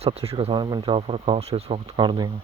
ਸਤਿ ਸ਼੍ਰੀ ਅਕਾਲ ਪੰਜਾਬ ਪ੍ਰਕਾਸ਼ ਸੇ ਸਵਾਗਤ ਕਰਦੇ ਹਾਂ।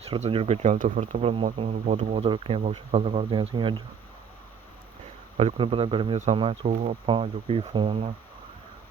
ਸਿਰ ਤੋਂ ਜੁੜ ਕੇ ਚੱਲ ਤੋਂ ਫਿਰ ਤੋਂ ਪਰਮਾਤਮਾ ਨੂੰ ਬਹੁਤ ਬਹੁਤ ਰੱਖੀਆਂ ਬਖਸ਼ ਗੱਲ ਕਰਦੇ ਹਾਂ ਅਸੀਂ ਅੱਜ। ਅੱਜ ਕੱਲ੍ਹ ਪਤਾ ਗਰਮੀ ਦਾ ਸਮਾਂ ਸੋ ਆਪਾਂ ਜੋ ਕਿ ਫੋਨ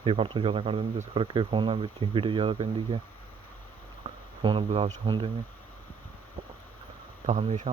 ਦੀ ਵਰਤੋਂ ਜ਼ਿਆਦਾ ਕਰਦੇ ਹਾਂ, ਜਿਸ ਕਰਕੇ ਫੋਨਾਂ ਵਿੱਚ ਹੀਟ ਜ਼ਿਆਦਾ ਪੈਂਦੀ ਹੈ। ਫੋਨ ਬਲਾਸਟ ਹੁੰਦੇ ਨੇ। ਤਾਂ ਹਮੇਸ਼ਾ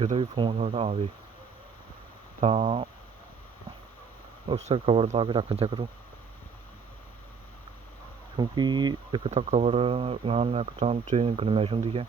ਜਦੋਂ ਵੀ ਫੋਨ ਤੁਹਾਡਾ ਆਵੇ, ਤਾਂ ਉਸ ਕਵਰ ਲਾ ਕੇ ਰੱਖ ਦਿਆ ਕਰੋ। ਕਿਉਂਕਿ ਇੱਕ ਤਾਂ ਕਵਰ ਨਾਲ ਇੱਕ ਤਾਂ ਤੇ ਗਰਮੈਸ਼ ਹੁੰਦੀ ਹੈ।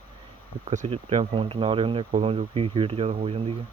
ਇੱਕ ਅਸੀਂ ਜਿੱਤੇ ਫੋਨ ਚਲਾ ਰਹੇ ਹੁੰਦੇ ਉਦੋਂ ਜੋ ਕਿ ਹੀਟ ਜ਼ਿਆਦਾ ਹੋ ਜਾਂਦੀ ਹੈ।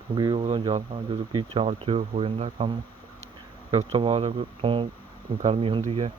ਕਿਉਂਕਿ ਉਦੋਂ ਜ਼ਿਆਦਾ ਜਦੋਂ ਕਿ ਚਾਰਜ ਹੋ ਜਾਂਦਾ ਕੰਮ। ਅਤੇ ਉਸ ਤੋਂ ਬਾਅਦ ਤੋਂ ਗਰਮੀ ਹੁੰਦੀ ਹੈ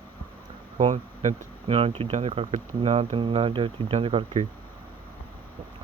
ਫੋਨ ਇਹਨਾਂ ਚੀਜ਼ਾਂ ਦੇ ਕਰਕੇ ਤਿੰਨਾਂ ਤਿੰਨਾਂ ਚੀਜ਼ਾਂ ਦੇ ਕਰਕੇ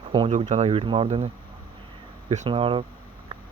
ਫੋਨ ਜੋ ਜ਼ਿਆਦਾ ਹੀਟ ਮਾਰਦੇ ਨੇ। ਇਸ ਨਾਲ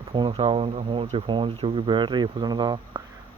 ਫੋਨ ਖਰਾਬ ਹੁੰਦਾ ਹੋਣ ਤੇ ਫੋਨ ਜੋ ਕਿ ਬੈਟਰੀ ਫੁੱਲਣ ਦਾ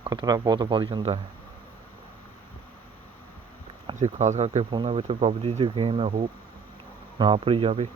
ਖਤਰਾ ਬਹੁਤ ਵੱਧ ਜਾਂਦਾ ਹੈ। ਅਸੀਂ ਖਾਸ ਕਰਕੇ ਫੋਨਾਂ ਵਿੱਚ ਪਬਜੀ ਦੀ ਗੇਮ ਹੈ ਉਹ ਨਾ ਭਰੀ ਜਾਵੇ।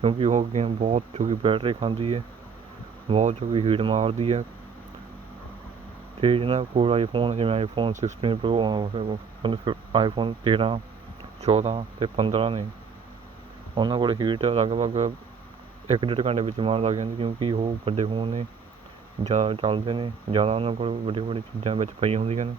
ਕਿਉਂਕਿ ਉਹ ਗੇਮ ਬਹੁਤ ਜੋ ਕਿ ਬੈਟਰੀ ਖਾਂਦੀ ਹੈ, ਬਹੁਤ ਜੋ ਕਿ ਹੀਟ ਮਾਰਦੀ ਹੈ। ਅਤੇ ਜਿਹਨਾਂ ਕੋਲ ਆਈਫੋਨ ਜਿਵੇਂ ਆਈਫੋਨ 16 ਪ੍ਰੋ ਆਈਫੋਨ 13 14 ਅਤੇ 15 ਨੇ। ਉਹਨਾਂ ਕੋਲ ਹੀਟ ਲਗਭਗ ਇੱਕ ਡੇਢ ਘੰਟੇ ਵਿੱਚ ਮਾਰਨ ਲੱਗ ਜਾਂਦੀ, ਕਿਉਂਕਿ ਉਹ ਵੱਡੇ ਫੋਨ ਨੇ, ਜ਼ਿਆਦਾ ਚੱਲਦੇ ਨੇ, ਜ਼ਿਆਦਾ ਉਹਨਾਂ ਕੋਲ ਵੱਡੇ ਵੱਡੇ ਚੀਜ਼ਾਂ ਵਿੱਚ ਪਈਆਂ ਹੁੰਦੀਆਂ ਨੇ।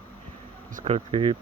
ਇਸ ਕਰਕੇ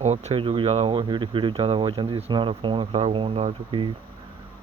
ਉੱਥੇ ਜੋ ਕਿ ਜ਼ਿਆਦਾ ਉਹ ਹੀਟ ਹੀਟ ਜ਼ਿਆਦਾ ਹੋ ਜਾਂਦੀ, ਜਿਸ ਨਾਲ ਫੋਨ ਖਰਾਬ ਹੋਣ ਦਾ ਜੋ ਕਿ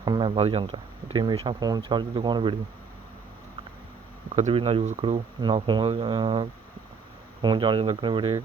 ਸਮਾਂ ਵੱਧ ਜਾਂਦਾ। ਅਤੇ ਹਮੇਸ਼ਾ ਫੋਨ ਚਾਰਜ ਦਿਖਾਉਣ ਵੇਲੇ ਕਦੇ ਵੀ ਨਾ ਯੂਜ਼ ਕਰੋ, ਨਾ ਫੋਨ ਫੋਨ ਚਾਰਜ ਲੱਗਣ ਵੇਲੇ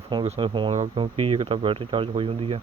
ਫੋਨ ਕਿਸੇ ਨੂੰ ਫੋਨ ਲਗਾਓ ਕਿਉਂਕਿ ਇੱਕ ਤਾਂ ਬੈਟਰੀ ਚਾਰਜ ਹੋਈ ਹੁੰਦੀ ਹੈ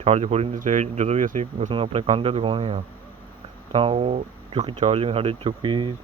ਚਾਰਜ ਹੋ ਰਹੀ ਤੇ ਜਦੋਂ ਵੀ ਅਸੀਂ ਉਸ ਨੂੰ ਆਪਣੇ ਕੰਨ 'ਤੇ ਲਗਾਉਂਦੇ ਹਾਂ, ਤਾਂ ਉਹ ਜੋ ਚਾਰਜਿੰਗ ਸਾਡੇ ਚੁੱਕੀ,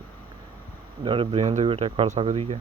ਸਾਡੇ ਬ੍ਰੇਨ ਦੇ ਵੀ ਅਟੈਕ ਕਰ ਸਕਦੀ ਹੈ।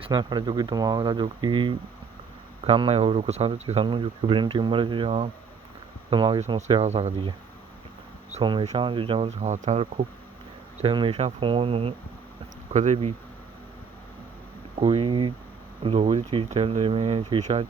ਇਸ ਨਾਲ ਸਾਡੇ ਜੋ ਕਿ ਦਿਮਾਗ ਦਾ ਜੋ ਕਿ ਕੰਮ ਹੈ ਉਹ ਰੁਕ ਸਕਦਾ ਅਤੇ ਸਾਨੂੰ ਜੋ ਕਿ ਬ੍ਰੇਨ ਟਿਊਮਰ ਜਾਂ ਦਿਮਾਗ ਦੀ ਸਮੱਸਿਆ ਆ ਸਕਦੀ ਹੈ। ਸੋ ਹਮੇਸ਼ਾ ਚੀਜ਼ਾਂ ਵੱਲ ਹੱਥ ਧਿਆਨ ਰੱਖੋ ਅਤੇ ਹਮੇਸ਼ਾ ਫੋਨ ਨੂੰ ਕਦੇ ਵੀ ਕੋਈ ਲੋਹੇ ਦੀ ਚੀਜ਼ 'ਤੇ ਜਿਵੇਂ ਸ਼ੀਸ਼ਾ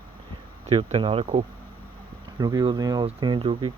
ਦੇ ਉੱਤੇ ਨਾ ਰੱਖੋ, ਕਿਉਂਕਿ ਉਹਦੀਆਂ, ਉਸਦੀਆਂ ਜੋ ਕਿ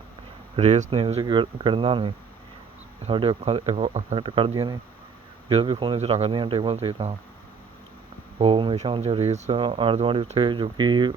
ਰੇਸ ਨੇ, ਉਸ ਕਿਰਨਾਂ ਨੇ, ਸਾਡੇ ਅੱਖਾਂ 'ਤੇ ਅਫੈਕਟ ਕਰਦੀਆਂ ਨੇ। ਜਦੋਂ ਵੀ ਫੋਨ ਅਸੀਂ ਰੱਖਦੇ ਹਾਂ ਟੇਬਲ 'ਤੇ ਤਾਂ ਉਹ ਹਮੇਸ਼ਾ ਉਹਦੀਆਂ ਰੇਸ ਆਲੇ ਦੁਆਲੇ ਉੱਥੇ ਜੋ ਕਿ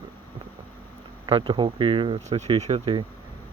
ਟੱਚ ਹੋ ਕੇ ਉਸ ਸ਼ੀਸ਼ੇ 'ਤੇ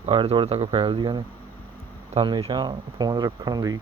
ਆਲੇ ਦੁਆਲੇ ਤੱਕ ਫੈਲਦੀਆਂ ਨੇ। ਤਾਂ ਹਮੇਸ਼ਾ ਫੋਨ ਰੱਖਣ ਲਈ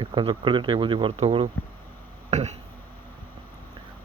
ਇੱਕ ਲੱਕੜ ਦੇ ਟੇਬਲ ਦੀ ਵਰਤੋਂ ਕਰੋ।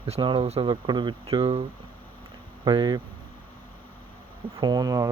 ਇਸ ਨਾਲ ਉਸ ਲੱਕੜ ਵਿੱਚ ਪਏ ਫੋਨ ਨਾਲ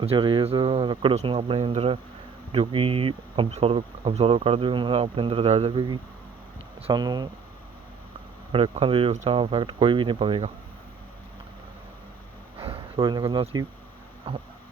ਉਹਦੀ ਰੇਸ ਲੱਕੜ ਉਸ ਨੂੰ ਆਪਣੇ ਅੰਦਰ ਜੋ ਕਿ ਅਬਜ਼ੋਰਵ ਅਬਜ਼ੋਰਵ ਕਰ ਦੇ ਆਪਣੇ ਅੰਦਰ ਰਹਿ ਜਾਵੇਗੀ। ਸਾਨੂੰ ਰੱਖਣ ਦੇ ਉਸ ਦਾ ਇਫੈਕਟ ਕੋਈ ਵੀ ਨਹੀਂ ਪਵੇਗਾ। ਸੋ ਇਹਨਾਂ ਕਹਿੰਦਾ ਸੀ।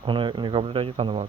ਹੁਣ ਨਿਕਾਬਲੇ ਜੀ, ਧੰਨਵਾਦ।